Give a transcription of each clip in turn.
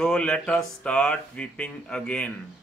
So let us start weeping again.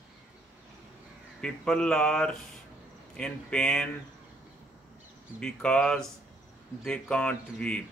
People are in pain because they can't weep.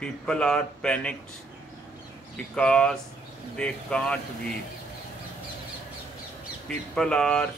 People are panicked because they can't weep. People are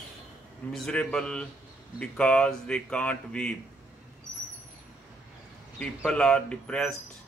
miserable because they can't weep. People are depressed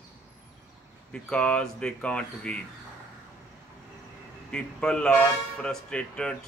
because they can't weep. People are frustrated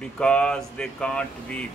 because they can't weep.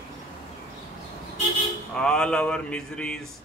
All our miseries,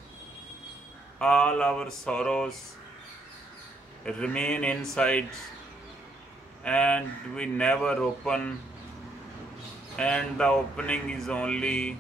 all our sorrows remain inside and we never open and the opening is only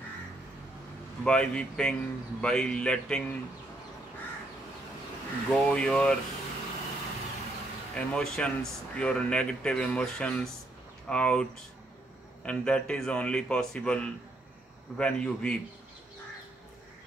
by weeping by letting go your emotions your negative emotions out and that is only possible when you weep.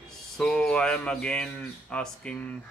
So i am again asking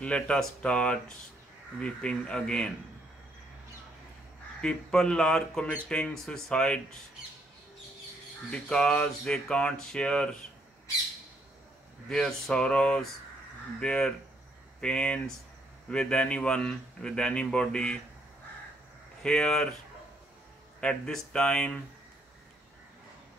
let us start weeping again. People are committing suicide because they can't share their sorrows, their pains with anyone, with anybody. Here, at this time,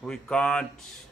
we can't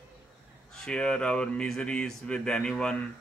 share our miseries with anyone.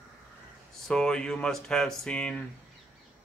So, you must have seen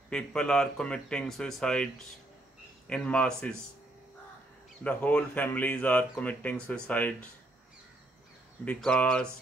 people are committing suicide in masses. The whole families are committing suicide because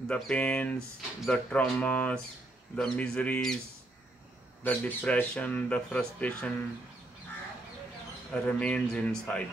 the pains, the traumas, the miseries, the depression, the frustration remains inside.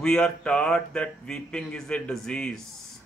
We are taught that weeping is a disease.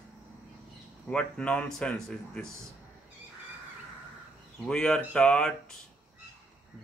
What nonsense is this? We are taught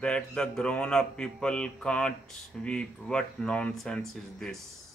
that the grown up people can't weep. What nonsense is this?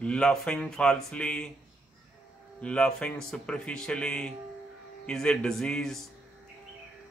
Laughing falsely, laughing superficially is a disease.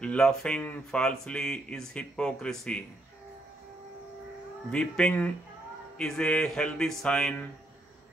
Laughing falsely is hypocrisy. Weeping is a healthy sign.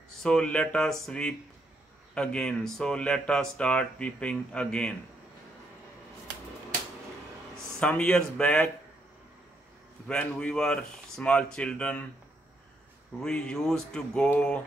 So let us weep again. So let us start weeping again some years back when we were small children we used to go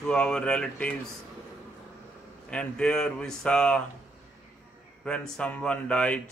to our relatives and there we saw when someone died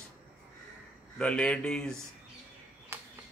the ladies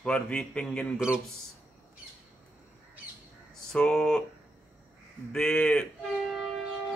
were weeping in groups. So they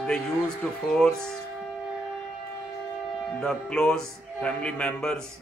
they used to force the close family members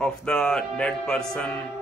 of the dead person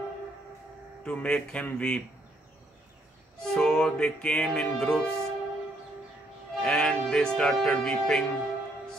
to make him weep. So they came in groups and they started weeping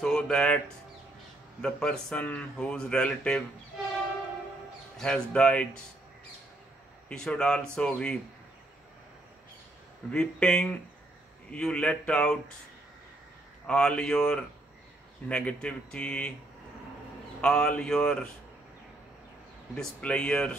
so that the person whose relative has died he should also weep. Weeping, you let out all your negativity, all your displeasure,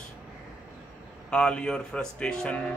all your frustration,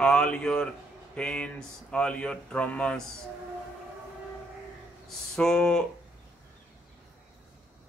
all your pains, all your traumas. So,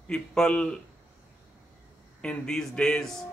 people in these days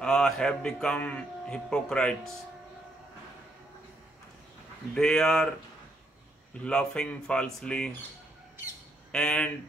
uh, have become hypocrites. They are laughing falsely and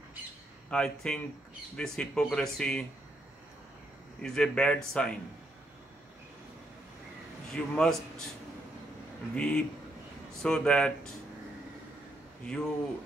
I think this hypocrisy is a bad sign. You must weep so that you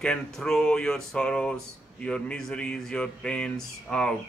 can throw your sorrows, your miseries, your pains out.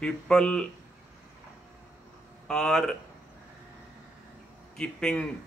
People are keeping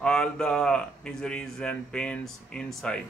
all the miseries and pains inside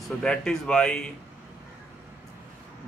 so that is why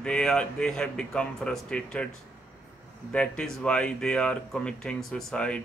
they are they have become frustrated that is why they are committing suicide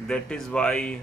That is why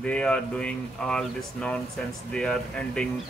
they are doing all this nonsense, they are ending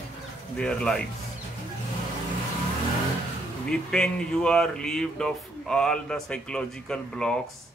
their lives. Weeping, you are relieved of all the psychological blocks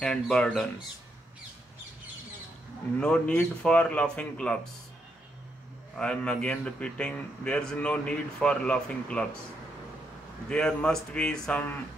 and burdens. No need for laughing clubs. I am again repeating, there is no need for laughing clubs. There must be some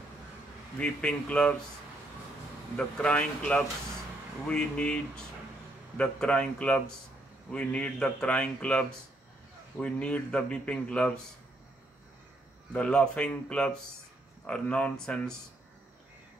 weeping clubs, the crying clubs. We need the crying clubs. We need the crying clubs. We need the weeping clubs. The laughing clubs are nonsense.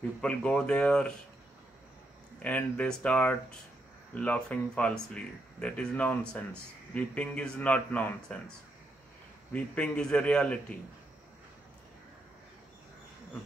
People go there and they start laughing falsely. That is nonsense. Weeping is not nonsense. Weeping is a reality.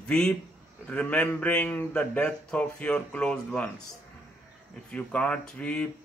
Weep remembering the death of your closed ones. If you can't weep,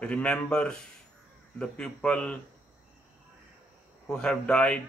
remember the people who have died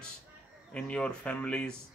in your families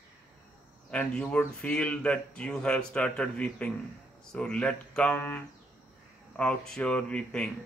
and you would feel that you have started weeping. So let come out your weeping.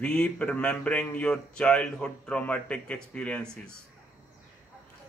Weep remembering your childhood traumatic experiences.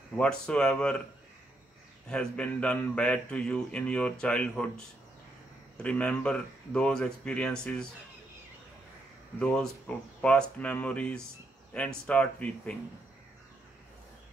Whatsoever has been done bad to you in your childhood, remember those experiences, those past memories, and start weeping.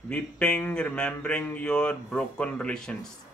Weeping, remembering your broken relations.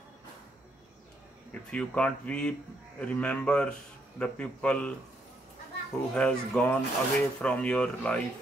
If you can't weep, remember the people who has gone away from your life,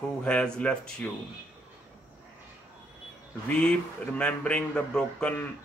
who has left you. Weep remembering the broken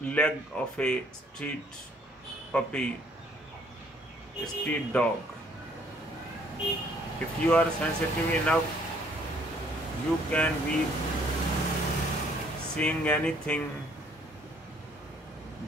leg of a street puppy, a street dog. If you are sensitive enough, you can weep seeing anything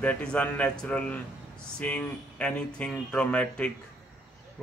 that is unnatural seeing anything traumatic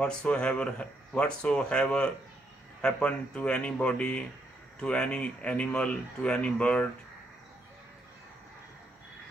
whatsoever whatsoever happened to anybody to any animal to any bird.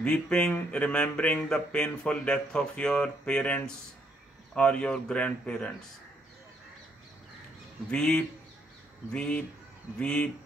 Weeping remembering the painful death of your parents or your grandparents. Weep weep weep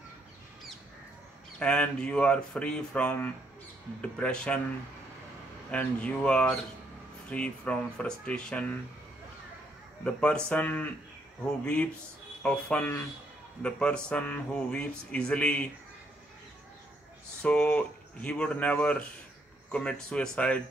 and you are free from depression and you are free from frustration. The person who weeps often, the person who weeps easily, so he would never commit suicide,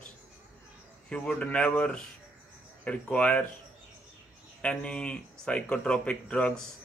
he would never require any psychotropic drugs,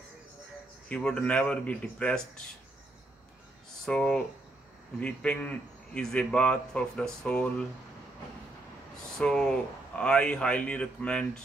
he would never be depressed. So, weeping is a bath of the soul so I highly recommend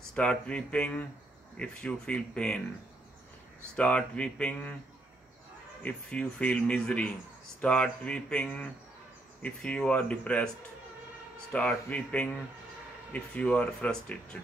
start weeping if you feel pain. Start weeping if you feel misery. Start weeping if you are depressed. Start weeping if you are frustrated.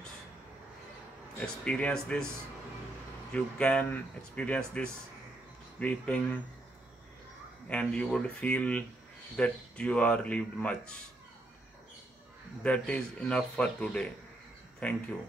Experience this. You can experience this weeping and you would feel that you are relieved much that is enough for today. Thank you